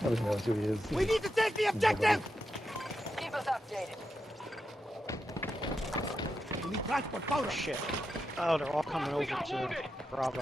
I don't knows who he is. We need to take the objective! Keep us updated. We need transport photo. Shit. Oh, they're all coming over to wounded. Bravo.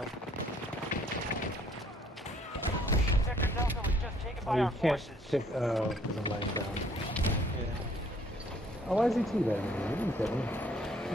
Sector Delta was just taken Oh, by you our can't forces. pick. Oh, uh, because I'm laying down. Yeah. Oh, why is he teabagging me? He didn't kill me.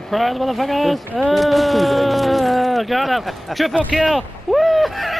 Surprise, motherfuckers! There's- there's Uh, got him! Triple kill! Woo!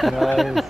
Nice.